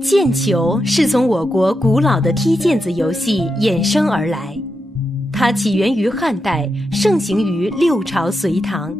毽球是从我国古老的踢毽子游戏衍生而来，它起源于汉代，盛行于六朝隋唐，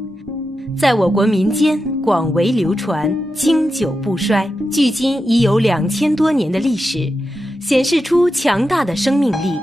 在我国民间广为流传，经久不衰，距今已有两千多年的历史，显示出强大的生命力。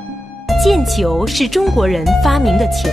毽球是中国人发明的球，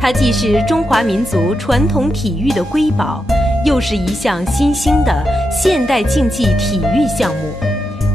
它既是中华民族传统体育的瑰宝。又是一项新兴的现代竞技体育项目，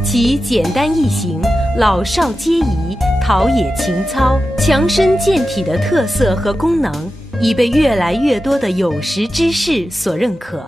其简单易行、老少皆宜、陶冶情操、强身健体的特色和功能，已被越来越多的有识之士所认可。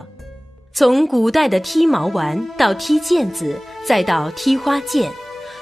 从古代的踢毛丸到踢毽子，再到踢花毽；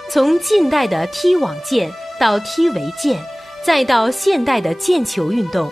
从近代的踢网毽到踢围毽，再到现代的毽球运动。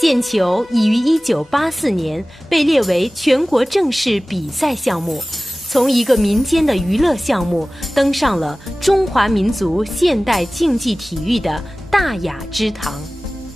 毽球已于1984年被列为全国正式比赛项目，从一个民间的娱乐项目登上了中华民族现代竞技体育的大雅之堂。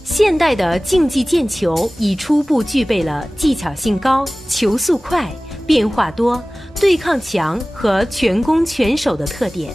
现代的竞技毽球已初步具备了技巧性高、球速快、变化多、对抗强和全攻全守的特点。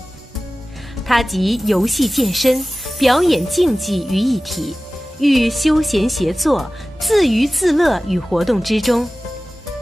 它集游戏健身、表演竞技于一体。寓休闲协作、自娱自乐于活动之中。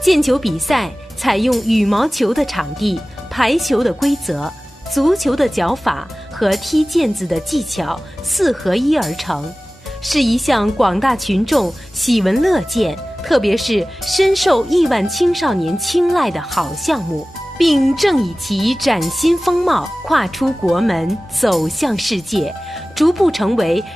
毽球比赛采用羽毛球的场地、排球的规则、足球的脚法和踢毽子的技巧四合一而成，是一项广大群众喜闻乐见，特别是深受亿万青少年青睐的好项目，并正以其崭新风貌跨出国门，走向世界。逐步成为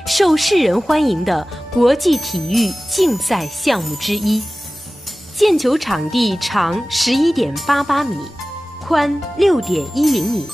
受世人欢迎的国际体育竞赛项目之一。毽球场地长十一点八八米，宽六点一零米，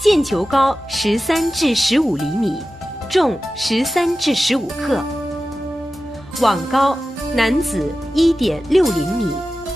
毽球高十三至十五厘米，重十三至十五克。网高男子一点六零米，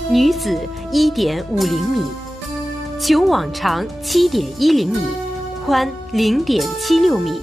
女子一点五零米。球网长七点一零米，宽零点七六米。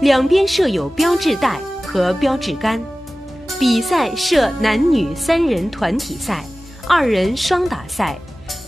两边设有标志带和标志杆，比赛设男女三人团体赛、二人双打赛、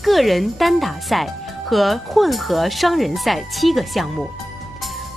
个人单打赛和混合双人赛七个项目。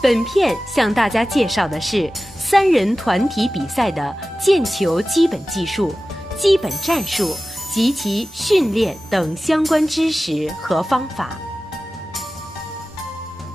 本片向大家介绍的是三人团体比赛的毽球基本技术、基本战术及其训练等相关知识和方法。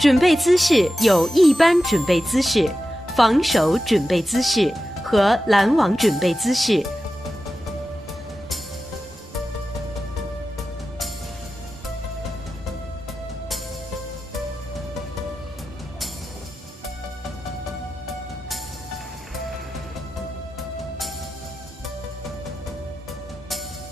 准备姿势有一般准备姿势、防守准备姿势和拦网准备姿势。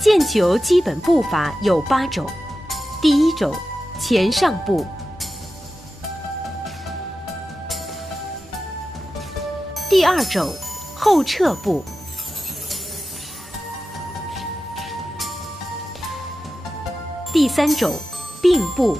毽球基本步法有八种：第一种，前上步；第二种，后撤步；第三种，并步；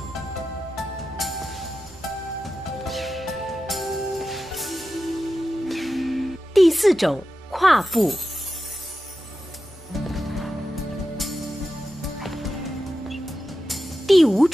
第四种，跨步。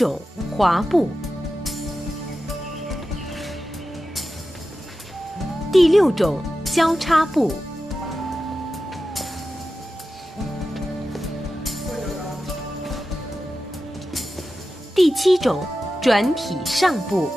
种滑步，第六种交叉步，第七种转体上步，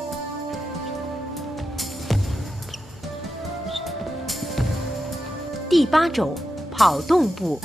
第八种跑动步。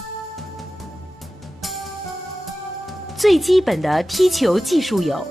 最基本的踢球技术有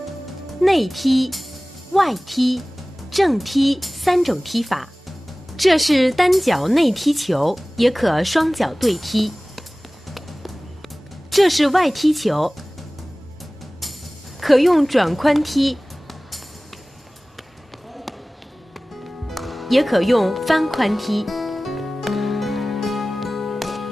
内踢、外踢、正踢三种踢法。这是单脚内踢球，也可双脚对踢。这是外踢球，可用转宽踢，也可用翻宽踢。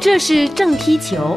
这是正踢球。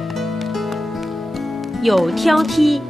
有挑踢、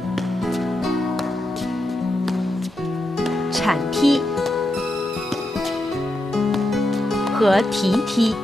铲踢和提踢。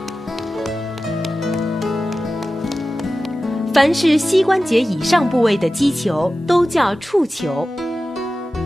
凡是膝关节以上部位的击球都叫触球。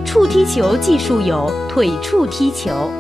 触踢球技术有腿触踢球、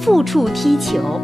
腹触踢球、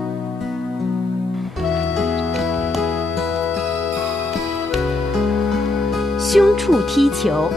胸处踢球。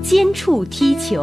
肩处踢球，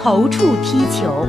头处踢球，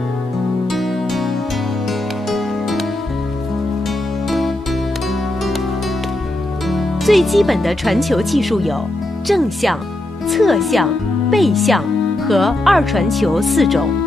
最基本的传球技术有正向、侧向、背向和二传球四种。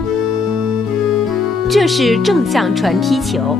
这是正向传踢球。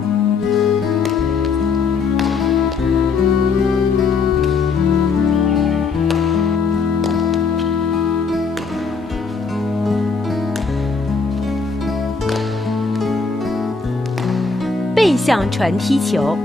背向传踢球，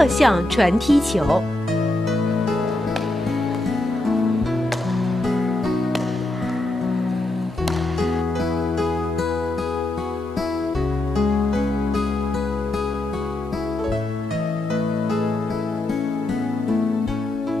侧向传踢球。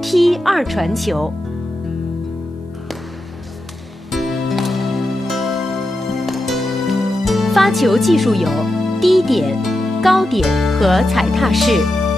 踢二传球，发球技术有低点、高点和踩踏式、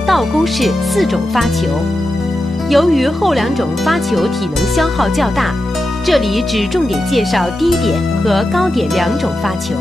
倒钩式四种发球。由于后两种发球体能消耗较大，这里只重点介绍低点和高点两种发球。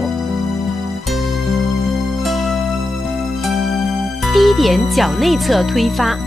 低点脚内侧推发。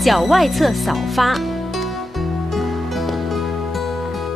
脚外侧扫发，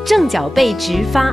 正脚背直发，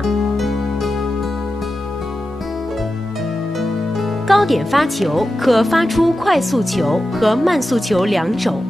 点发球可发出快速球和慢速球两种。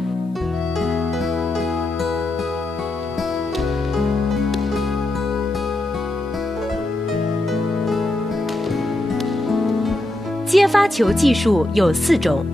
接发球技术有四种。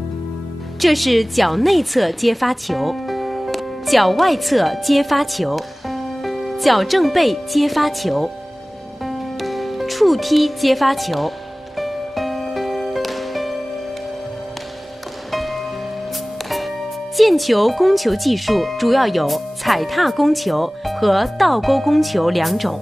这是脚内侧接发球，脚外侧接发球，脚正背接发球，触踢接发球。毽球攻球技术主要有踩踏攻球和倒钩攻球两种。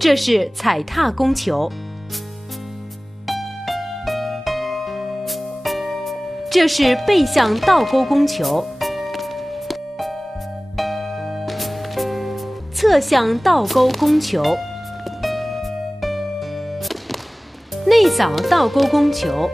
这是踩踏攻球。这是背向倒钩攻球，侧向倒钩攻球，内扫倒钩攻球，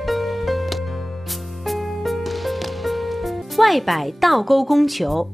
外摆倒钩攻球，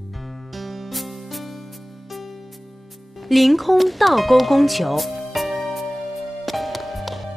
凌空倒钩攻球。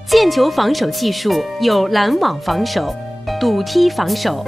毽球防守技术有拦网防守。堵踢防守、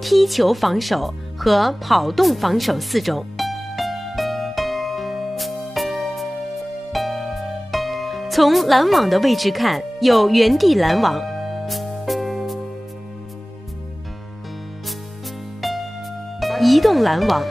踢球防守和跑动防守四种。从拦网的位置看，有原地拦网、移动拦网、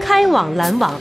开网拦网。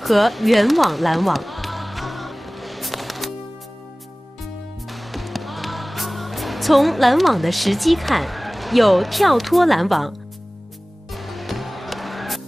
和圆网拦网。从拦网的时机看，有跳脱拦网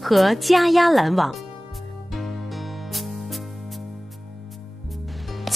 和加压拦网。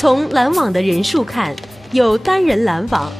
从拦网的人数看，有单人拦网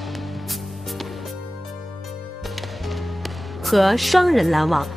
和双人拦网。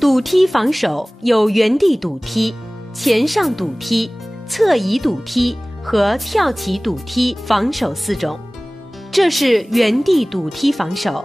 堵踢防守有原地堵踢、前上堵踢、侧移堵踢和跳起堵踢防守四种。这是原地堵踢防守，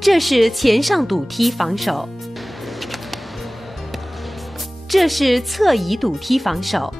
这是前上堵踢防守，这是侧移堵踢防守，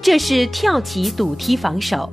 这是跳起堵踢防守。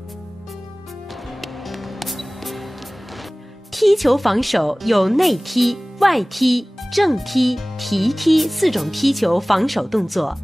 踢球防守有内踢、外踢、正踢、提踢四种踢球防守动作。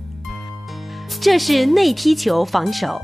这是内踢球防守。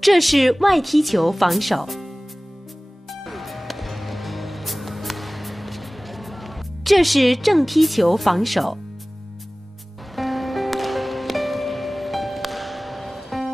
这是外踢球防守。这是正踢球防守。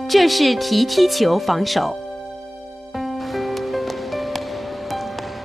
这是提踢球防守。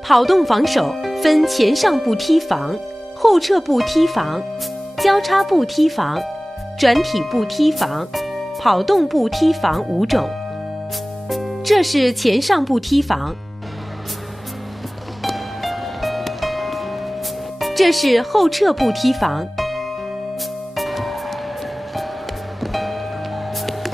跑动防守分前上步踢防、后撤步踢防、交叉步踢防、转体步踢防、跑动步踢防五种。这是前上步踢防。这是后撤步踢防，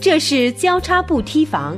这是交叉步踢防，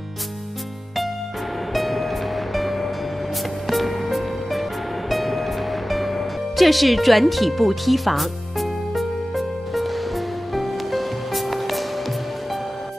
这是转体步踢防，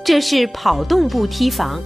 这是跑动步踢防。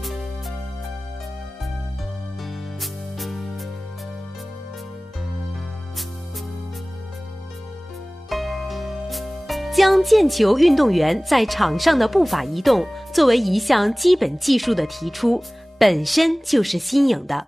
毽球运动员在场上的步伐移动作为一项基本技术的提出，本身就是新颖的。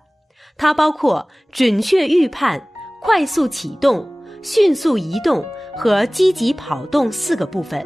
它包括准确预判、快速启动、迅速移动和积极跑动四个部分。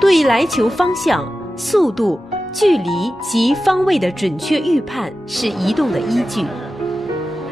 对来球方向、速度、距离及方位的准确预判是移动的依据。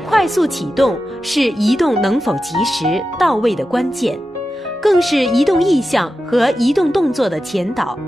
快速启动是移动能否及时到位的关键，更是移动意向和移动动作的前导。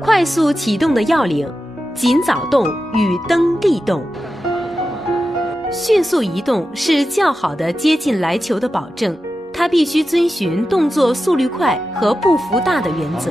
快速启动的要领：尽早动与蹬地动。迅速移动是较好的接近来球的保证，它必须遵循动作速率快和步幅大的原则。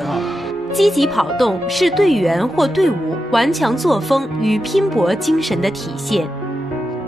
积极跑动是队员或队伍顽强作风与拼搏精神的体现。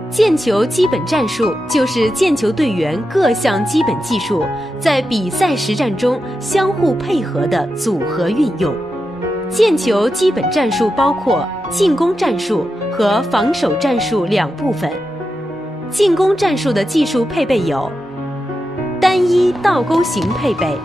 毽球基本战术就是毽球队员各项基本技术在比赛实战中相互配合的组合运用。毽球基本战术包括进攻战术和防守战术两部分。进攻战术的技术配备有：单一倒钩型配备、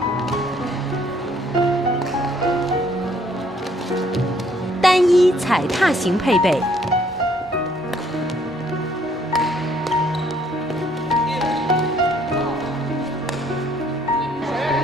单一踩踏型配备。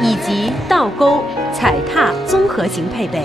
以及倒钩、踩踏综合型配备。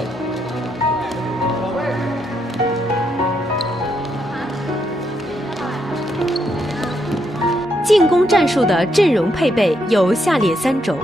进攻战术的阵容配备有下列三种：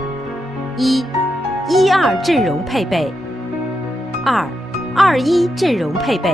一、一二阵容配备；二、二一阵容配备；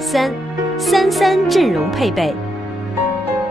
三、三三阵容配备。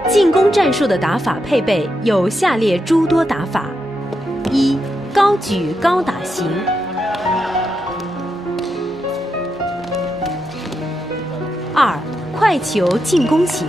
进攻战术的打法配备有下列诸多打法。一高举高打型，二快球进攻型，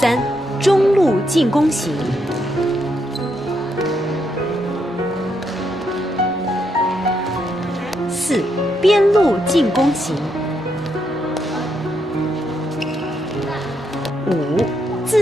三中路进攻型，四边路进攻型。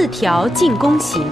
条进攻型，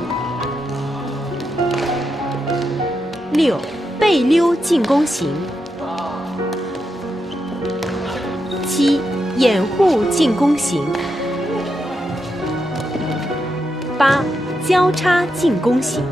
六背溜进攻型，七掩护进攻型，八交叉进攻型。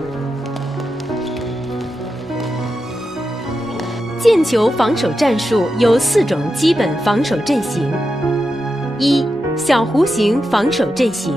毽球防守战术有四种基本防守阵型：一。小弧形防守阵型，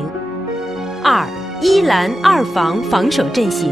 拦二防防守阵型，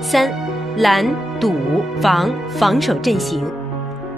三拦堵防防守阵型，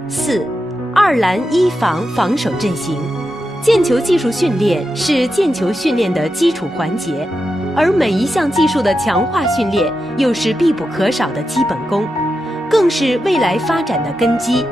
四二拦一防防守阵型。毽球技术训练是毽球训练的基础环节，而每一项技术的强化训练又是必不可少的基本功，更是未来发展的根基。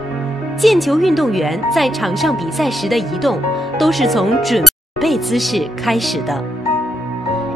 毽球运动员在场上比赛时的移动，都是从准。备姿势开始的。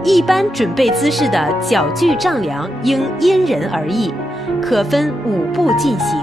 一般准备姿势的脚距丈量应因人而异，可分五步进行：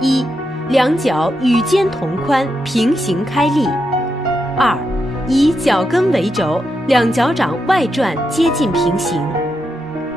一、两脚与肩同宽，平行开立；二、以脚跟为轴，两脚掌外转接近平行；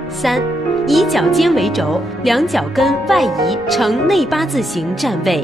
三、以脚尖为轴，两脚跟外移呈内八字形站位；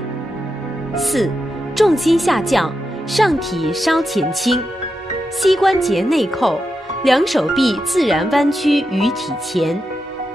四、重心下降，上体稍前倾，膝关节内扣。两手臂自然弯曲于体前，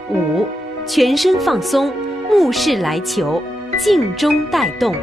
五，全身放松，目视来球，静中带动。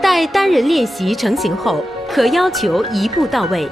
待单人练习成型后，可要求一步到位。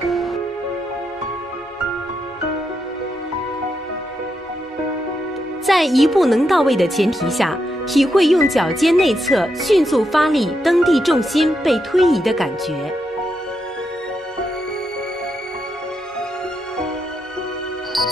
在一步能到位的前提下。体会用脚尖内侧迅速发力蹬地，重心被推移的感觉。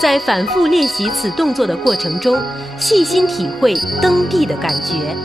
在反复练习此动作的过程中，细心体会蹬地的感觉。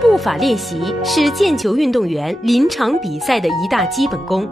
步法练习是毽球运动员临场比赛的一大基本功，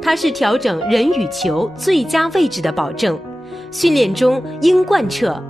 它是调整人与球最佳位置的保证。训练中应贯彻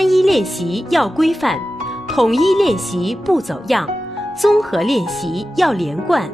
单一练习要规范。统一练习不走样，综合练习要连贯，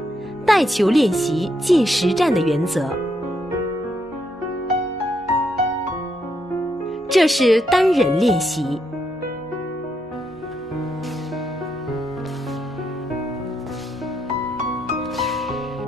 带球练习进实战的原则。这是单人练习，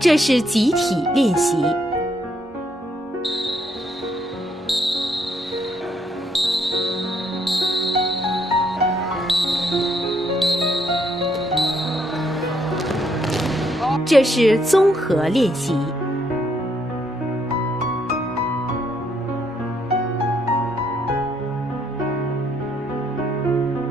这是集体练习。是综合练习。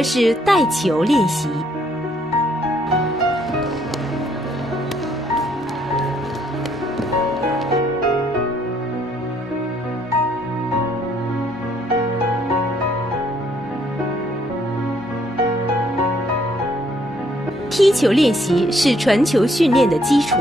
这是带球练习，踢球练习是传球训练的基础，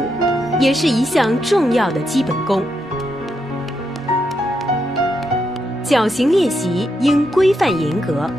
也是一项重要的基本功。脚型练习应规范严格。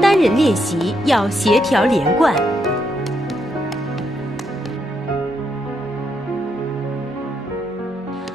单人练习要协调连贯，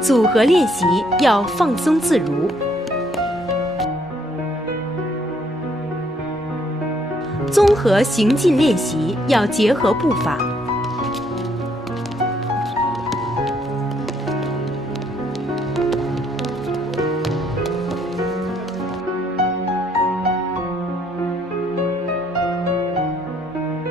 组合练习要放松自如，综合行进练习要结合步伐。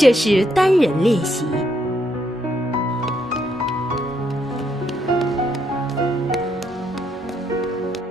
这是单人练习，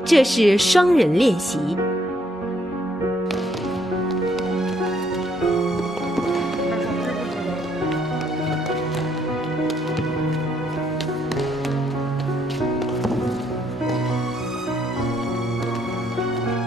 这是双人练习，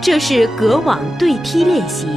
这是隔网对踢练习。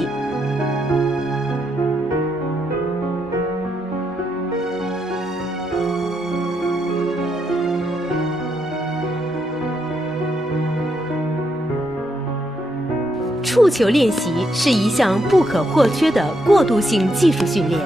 球练习是一项不可或缺的过渡性技术训练，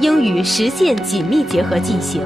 应与实践紧密结合进行。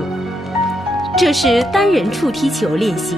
这是单人触踢球练习，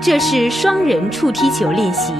这是双人触踢球练习，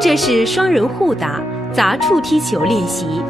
这是双人互打砸触踢球练习，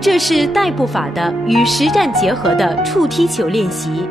这是带步法的与实战结合的触踢球练习。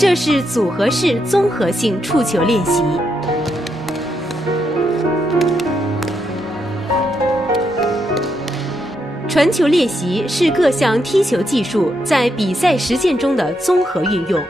这是组合式综合性触球练习。传球练习是各项踢球技术在比赛实践中的综合运用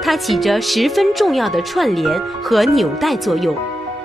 它起着十分重要的串联和纽带作用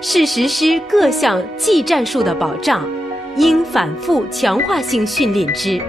是实施各项技战术的保障应反复强化性训练之。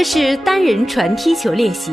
这是单人传踢球练习。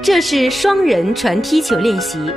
这是双人传踢球练习。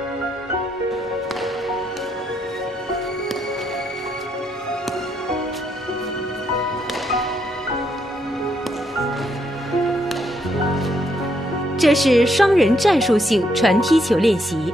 这是双人战术性传踢球练习。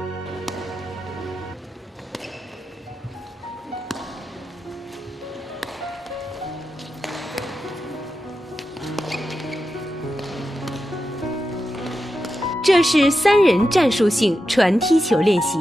这是三人战术性传踢球练习。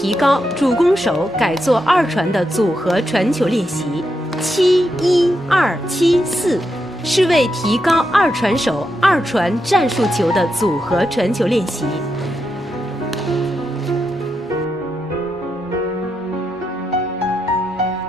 提高主攻手改做二传的组合传球练习，七一二七四是为提高二传手二传战术球的组合传球练习。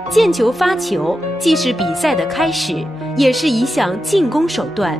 毽球发球既是比赛的开始，也是一项进攻手段。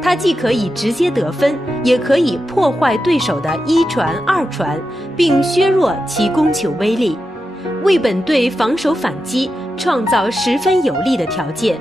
它既可以直接得分，也可以破坏对手的一传、二传，并削弱其攻球威力，为本队防守反击创造十分有利的条件。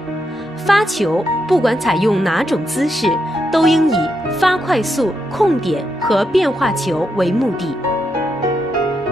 发球不管采用哪种姿势，都应以发快速、控点和变化球为目的。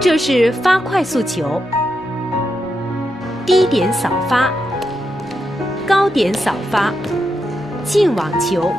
这是发快速球，低点扫发，高点扫发，近网球。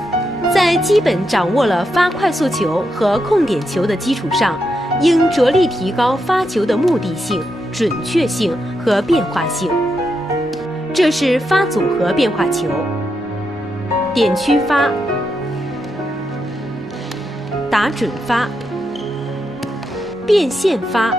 在基本掌握了发快速球和控点球的基础上，应着力提高发球的目的性、准确性和变化性。这是发组合变化球：点区发、打准发、变线发、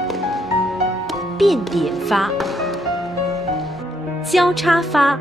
变点发、交叉发、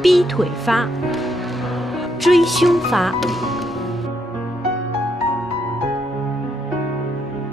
逼腿发。追凶发，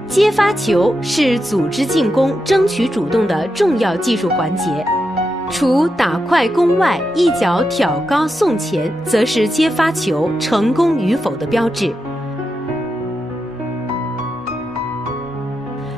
接发球是组织进攻、争取主动的重要技术环节。除打快攻外，一脚挑高送前，则是接发球成功与否的标志。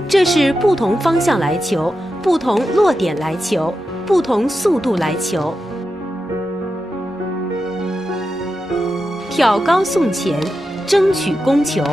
这是不同方向来球、不同落点来球、不同速度来球。挑高送前，争取攻球；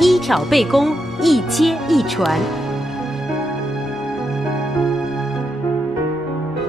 一挑背攻，一接一传。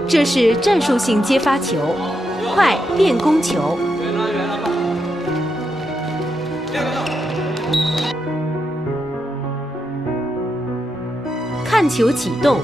这是战术性接发球，快变攻球。看球启动，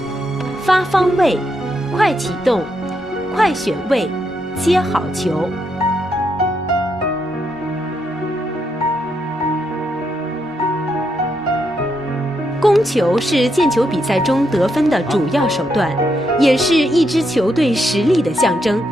发方位。快启动，快选位，接好球。攻球是毽球比赛中得分的主要手段，也是一支球队实力的象征。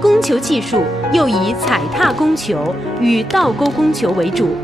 攻球技术又以踩踏攻球与倒钩攻球为主，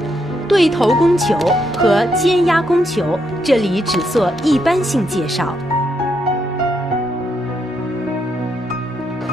对头攻球和肩压攻球，这里只做一般性介绍。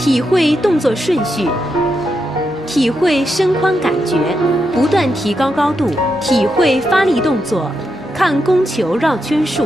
体会动作顺序，体会身宽感觉，不断提高高度；体会发力动作，看攻球绕圈数；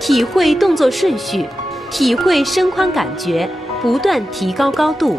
体会动作顺序，体会身宽感觉，不断提高高度；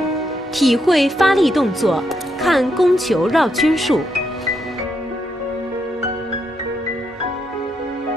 体会发力动作，看攻球绕圈数。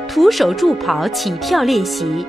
徒手助跑起跳练习。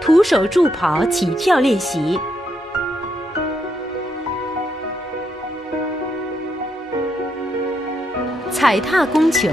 徒手助跑起跳练习。踩踏攻球。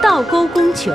倒钩攻球。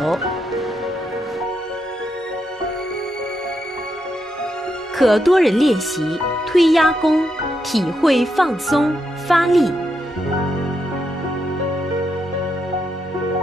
可多人练习推压弓，体会放松发力。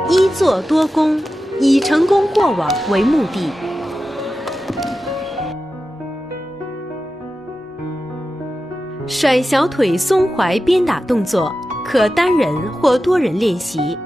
一做多功，以成功过网为目的。甩小腿松踝鞭打动作，可单人或多人练习。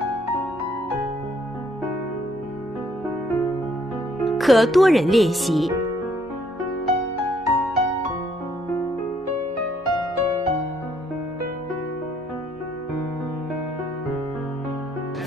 可多人练习。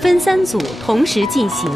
分三组同时进行。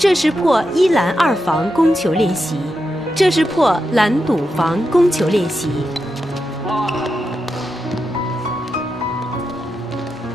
这是破一拦二防攻球练习，这是破拦堵防攻球练习，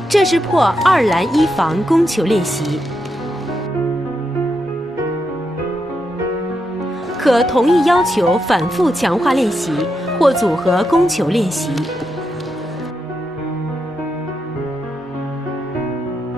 这是破二拦一防攻球练习。可同一要求反复强化练习或组合攻球练习。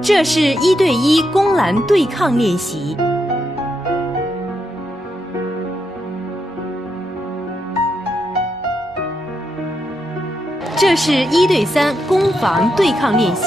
这是一对一攻篮对抗练习。这是一对三攻防对抗练习。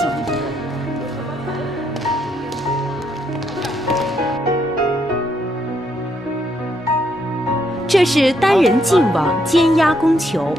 这是单人进网肩压攻球，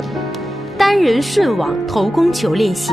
单人顺网投攻球练习。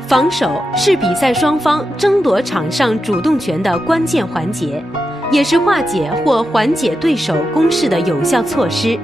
防守是比赛双方争夺场上主动权的关键环节，也是化解或缓解对手攻势的有效措施，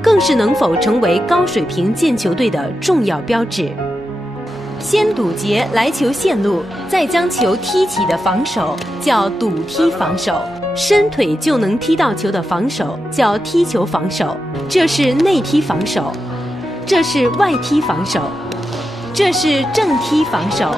更是能否成为高水平毽球队的重要标志。先堵截来球线路，再将球踢起的防守叫堵踢防守；伸腿就能踢到球的防守叫踢球防守。这是内踢防守，这是外踢防守，这是正踢防守，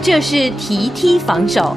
这是提踢防守，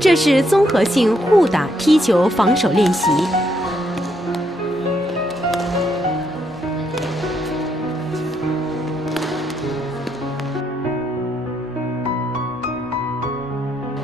这是综合性互打踢球防守练习。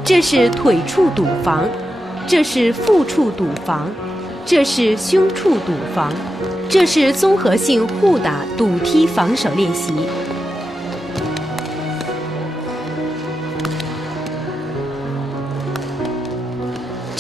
这是腿处堵防，这是腹处堵防，这是胸处堵防，这是综合性互打堵踢防守练习。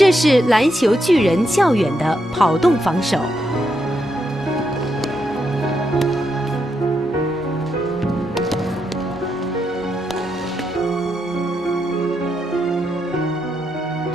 这是篮球巨人较远的跑动防守。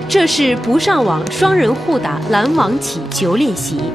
这是不上网双人互打拦网起球练习，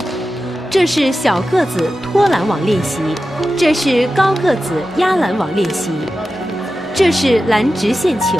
这是小个子拖拦网练习，这是高个子压拦网练习，这是拦直线球，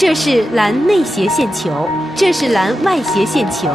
这是拦内斜线球，这是拦外斜线球，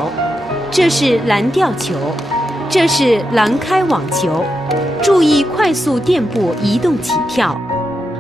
这是拦吊球，这是拦开网球。注意快速垫步移动起跳，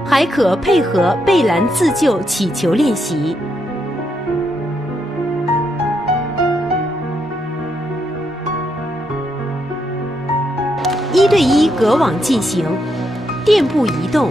还可配合背拦自救起球练习。一对一隔网进行，垫步移动，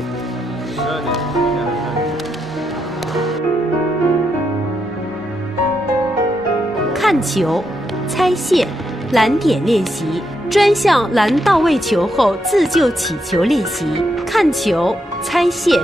看球、猜线、拦点练习，专项拦到位球后自救起球练习，看球、猜线、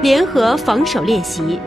联合防守练习，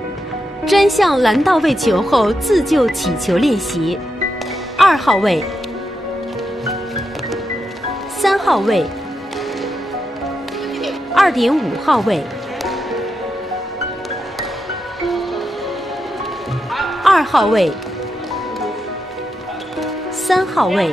专项拦到位球后自救起球练习，二号位。三号位，二点五号位，二号位，三号位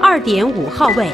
二点五号位。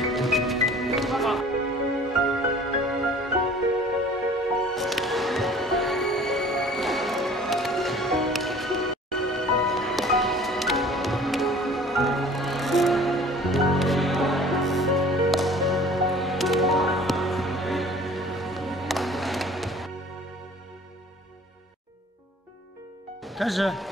开始。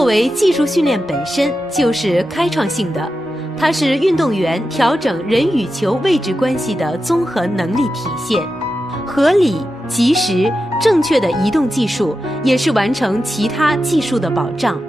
作为技术训练本身就是开创性的，它是运动员调整人与球位置关系的综合能力体现。合理、及时、正确的移动技术也是完成其他技术的保障，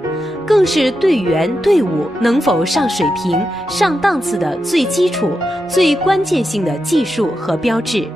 更是队员队伍能否上水平、上档次的最基础、最关键性的技术和标志。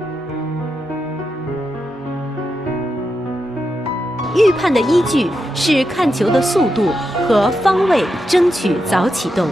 预判的依据是看球的速度和方位，争取早启动。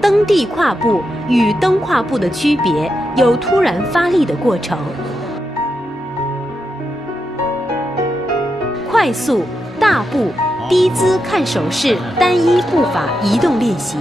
蹬地跨步与蹬跨步的区别有突然发力的过程。快速、大步、低姿看手势、单一步法移动练习。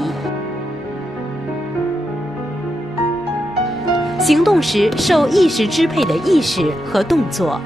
行动时受意识支配的意识和动作。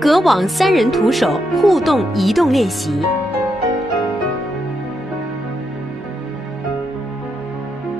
隔网三人徒手互动移动练习。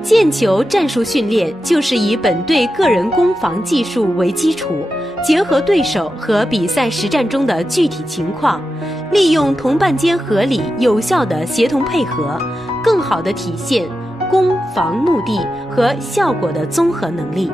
毽球战术训练就是以本队个人攻防技术为基础，结合对手和比赛实战中的具体情况，利用同伴间合理有效的协同配合，更好地体现攻防目的和效果的综合能力。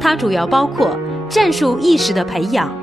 它主要包括战术意识的培养、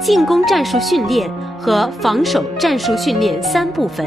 进攻战术训练和防守战术训练三部分。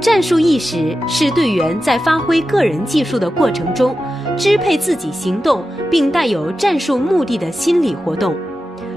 战术意识是队员在发挥个人技术的过程中，支配自己行动并带有战术目的的心理活动。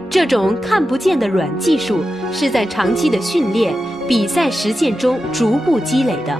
这种看不见的软技术是在长期的训练、比赛实践中逐步积累的。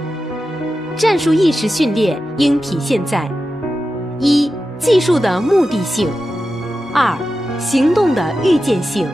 战术意识训练应体现在：一、技术的目的性；二、行动的预见性；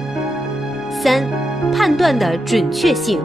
三、判断的准确性；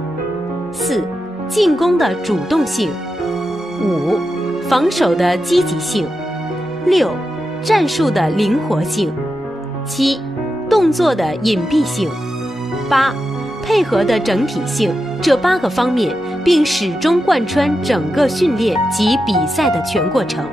四。进攻的主动性，五，防守的积极性，六，战术的灵活性，七，动作的隐蔽性，八，配合的整体性。这八个方面，并始终贯穿整个训练及比赛的全过程。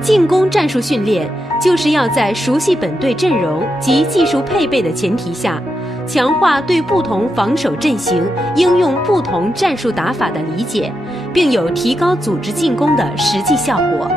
进攻战术训练就是要在熟悉本队阵容及技术配备的前提下。强化对不同防守阵型应用不同战术打法的理解，并有提高组织进攻的实际效果。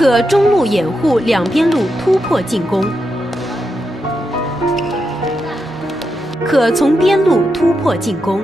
可中路掩护两边路突破进攻，可从边路突破进攻。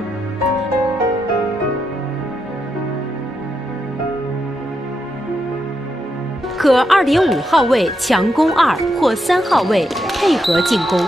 可二点五号位强攻二或三号位配合进攻，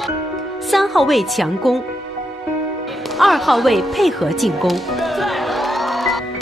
三号位强攻，二号位配合进攻。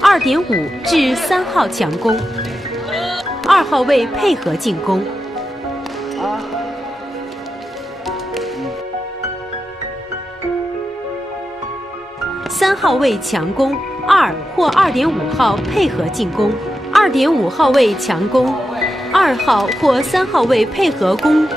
二点五至三号强攻，二号位配合进攻。三号位强攻二或二点五号配合进攻，二点五号位强攻。二号或三号位配合攻，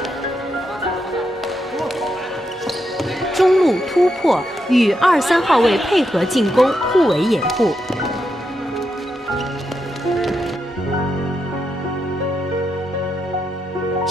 中路突破与二三号位配合进攻，互为掩护。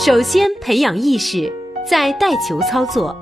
首先培养意识再带球操作。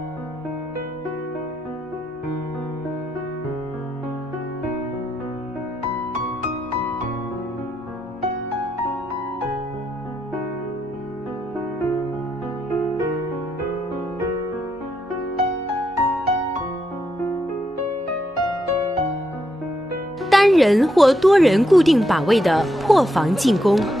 单人或多人固定靶位的破防进攻。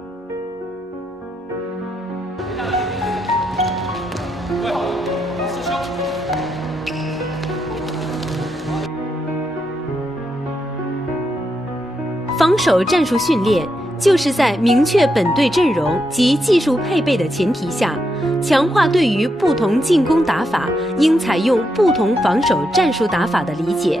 手战术训练就是在明确本队阵容及技术配备的前提下，强化对于不同进攻打法应采用不同防守战术打法的理解，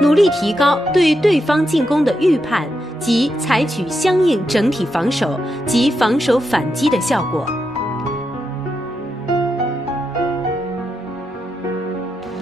努力提高对对方进攻的预判及采取相应整体防守及防守反击的效果。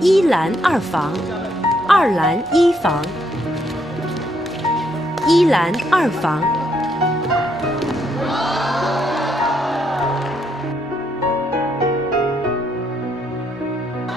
一拦二防，二拦一防。一蓝二房，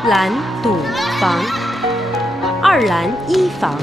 蓝赌房，二蓝一房，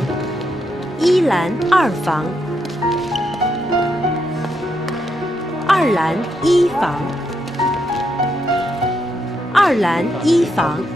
一蓝二房，二蓝一房。二蓝一房。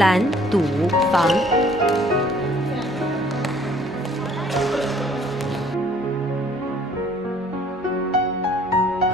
拦堵防，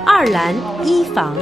二拦一防，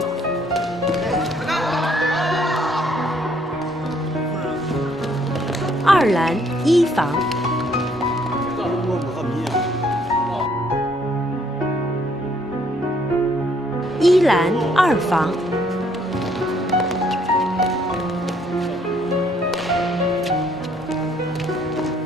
二拦一防，一拦二防。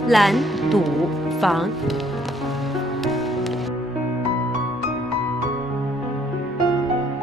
拦堵防，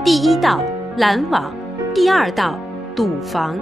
第一道拦网，第二道堵防，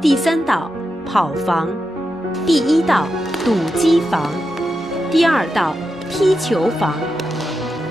第三道跑防，第一道堵击防，第二道踢球防，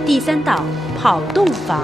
第三道跑动防，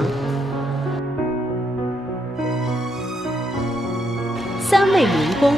三位民工，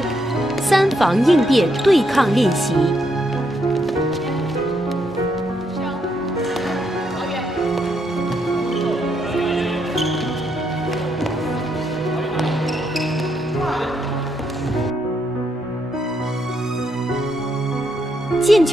三防应变对抗练习。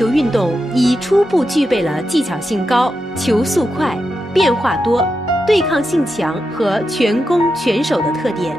球运动已初步具备了技巧性高、球速快、变化多、对抗性强和全攻全守的特点，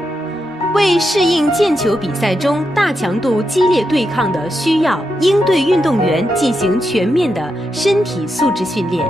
为适应毽球比赛中大强度激烈对抗的需要，应对运动员进行全面的身体素质训练。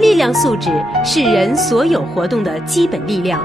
力量素质是人所有活动的基本力量，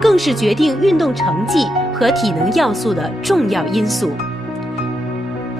更是决定运动成绩。和体能要素的重要因素。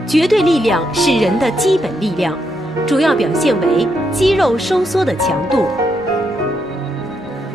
绝对力量是人的基本力量，主要表现为肌肉收缩的强度。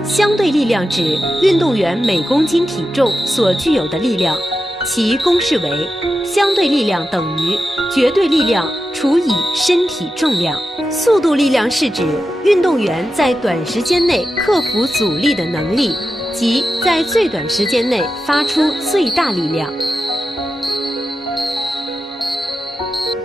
相对力量指运动员每公斤体重所具有的力量，其公式为相对力量等于绝对力量除以身体重量。速度力量是指运动员在短时间内克服阻力的能力。即在最短时间内发出最大力量。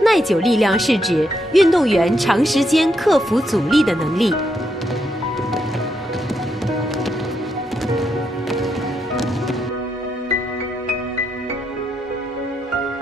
耐久力量是指运动员长时间克服阻力的能力。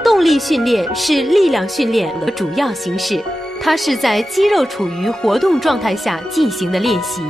动力训练是力量训练的主要形式，它是在肌肉处于活动状态下进行的练习。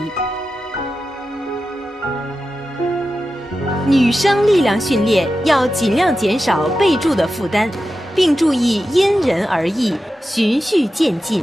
女生力量训练要尽量减少背柱的负担，并注意因人而异，循序渐进。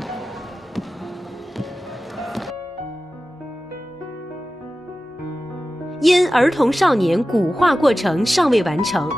因儿童少年骨化过程尚未完成，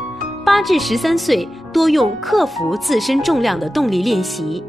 八至十三岁多用克服自身重量的动力练习；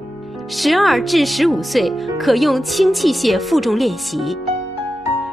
十二至十五岁可用轻器械负重练习。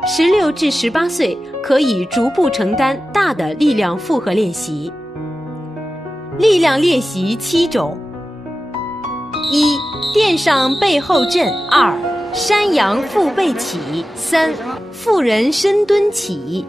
十六至十八岁可以逐步承担大的力量负荷练习。力量练习七种：一、垫上背后震；二、山羊腹背起；三、妇人深蹲起；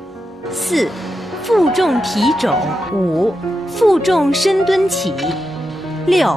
四、负重提踵；五、负重深蹲起；六，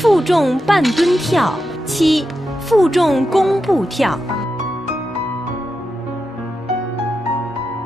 负重半蹲跳；七，负重弓步跳。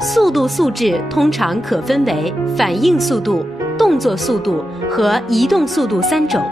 速度素质通常可分为反应速度、动作速度和移动速度三种。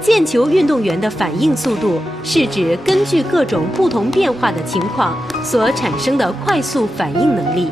毽球运动员的反应速度是指根据各种不同变化的情况所产生的快速反应能力。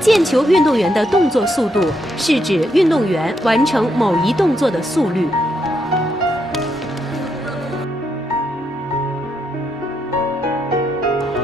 毽球运动员的动作速度是指运动员完成某一动作的速率。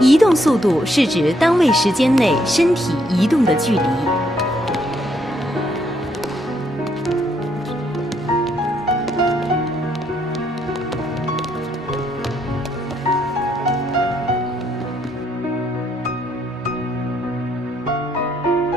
移动速度是指单位时间内身体移动的距离。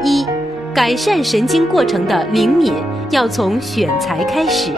一、改善神经过程的灵敏要从选材开始。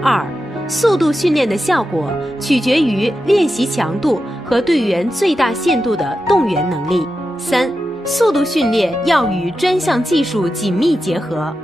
二、速度训练的效果取决于练习强度和队员最大限度的动员能力。三、速度训练要与专项技术紧密结合。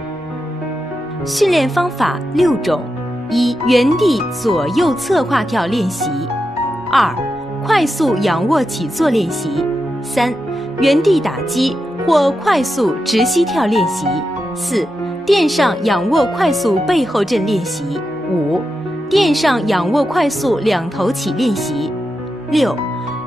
训练方法六种：一、原地左右侧跨跳练习；二、快速仰卧起坐练习；三、原地打击或快速直膝跳练习；四、垫上仰卧快速背后震练习；五、垫上仰卧快速两头起练习；六、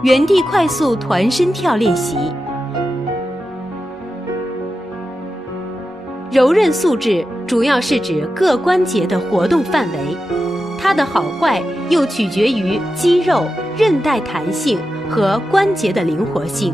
原地快速团身跳练习。柔韧素质主要是指各关节的活动范围，它的好坏又取决于肌肉、韧带弹性和关节的灵活性。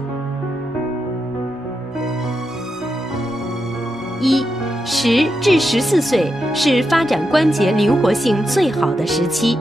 一、十至十四岁是发展关节灵活性最好的时期。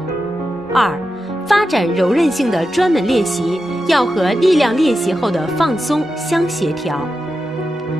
二、发展柔韧性的专门练习要和力量练习后的放松相协调。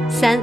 三、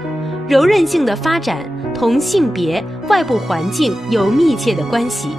柔韧性的发展同性别、外部环境有密切的关系。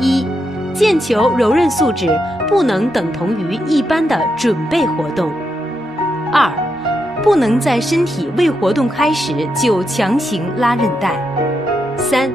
一、毽球柔韧素质不能等同于一般的准备活动。二、不能在身体未活动开始就强行拉韧带。三、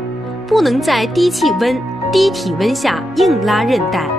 不能在低气温、低体温下硬拉韧带。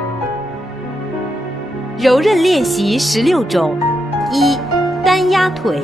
柔韧练习十六种：一、单压腿；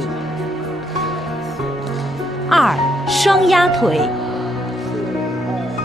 二、双压腿；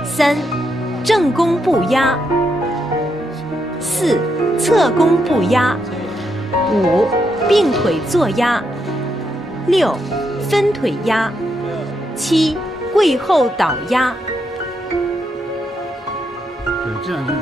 三、正弓步压；四、侧弓步压；五、并腿坐压；六、分腿压；七、跪后倒压。这样就。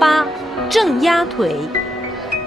八、正压腿；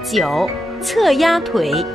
九、侧压腿；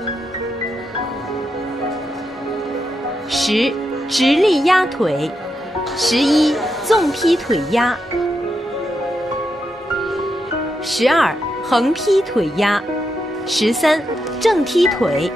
十、直立压腿；十一、纵劈腿压；十二、横劈腿压；十三、正踢腿；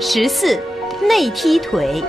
十四、内踢腿；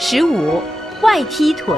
十五、外踢腿。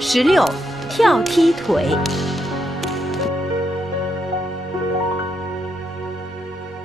十六，跳踢腿。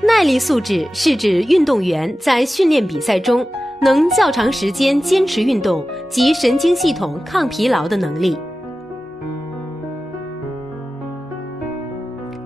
耐力素质是指运动员在训练比赛中能较长时间坚持运动及神经系统抗疲劳的能力。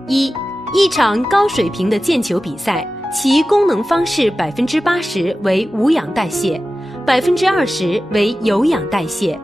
一，一场高水平的毽球比赛，其功能方式百分之八十为无氧代谢，百分之二十为有氧代谢。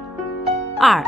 二，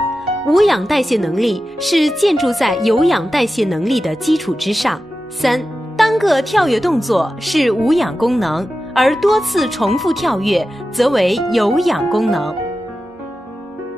无氧代谢能力是建筑在有氧代谢能力的基础之上。三，单个跳跃动作是无氧功能，而多次重复跳跃则为有氧功能。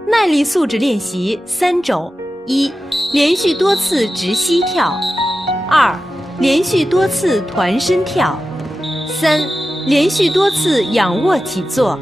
耐力素质练习三种：一，连续多次直膝跳；二，连续多次团身跳；三，连续多次仰卧起坐。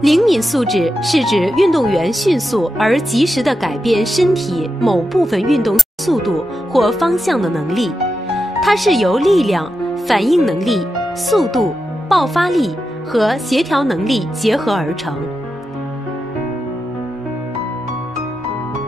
灵敏素质是指运动员迅速而及时地改变身体某部分运动速度或方向的能力，它是由力量、反应能力、速度、爆发力和协调能力结合而成。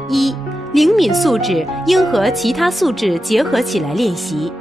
一、灵敏素质应和其他素质结合起来练习。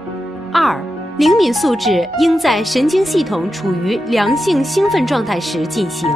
二、灵敏素质应在神经系统处于良性兴奋状态时进行。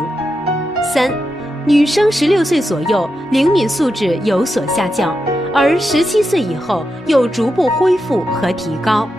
三、女生十六岁左右灵敏素质有所下降，而十七岁以后又逐步恢复和提高。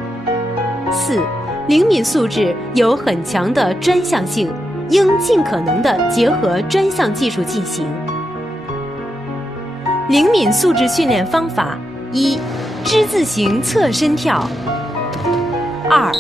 四、灵敏素质有很强的专项性，应尽可能的结合专项技术进行。灵敏素质训练方法：一、之字形侧身跳；二、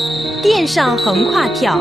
垫上横跨跳；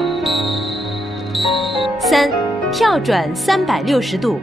三、跳转三百六十度。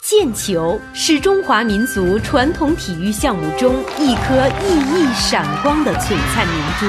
毽球是中华民族传统体育项目中一颗熠熠闪光的璀璨明珠，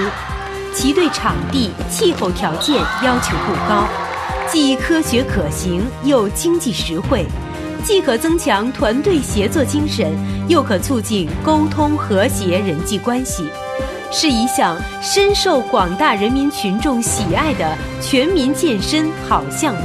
其对场地、气候条件要求不高。既科学可行又经济实惠，既可增强团队协作精神，又可促进沟通和谐人际关系，是一项深受广大人民群众喜爱的全民健身好项目。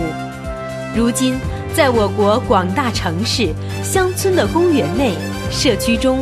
如今，在我国广大城市、乡村的公园内、社区中、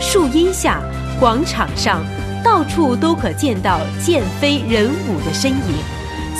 树荫下、广场上，到处都可见到健飞人舞的身影。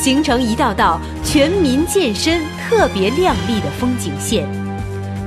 形成一道道全民健身特别亮丽的风景线，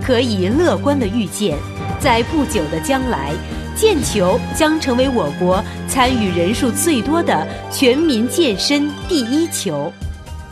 可以乐观地预见，在不久的将来，毽球将成为我国参与人数最多的全民健身第一球。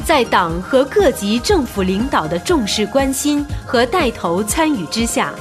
在党和各级政府领导的重视关心和带头参与之下，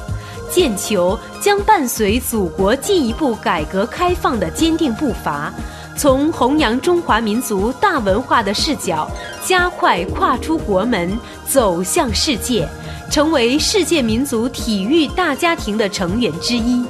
毽球将伴随祖国进一步改革开放的坚定步伐。从弘扬中华民族大文化的视角，加快跨出国门，走向世界，成为世界民族体育大家庭的成员之一。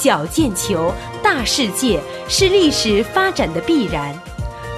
小毽球，大世界是历史发展的必然。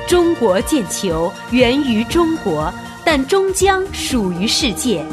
中国毽球源于中国，但终将属于世界。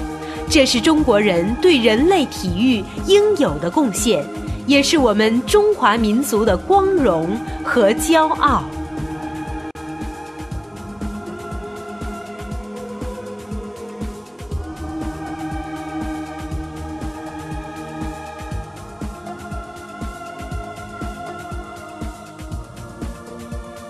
这是中国人对人类体育应有的贡献。也是我们中华民族的光荣和骄傲。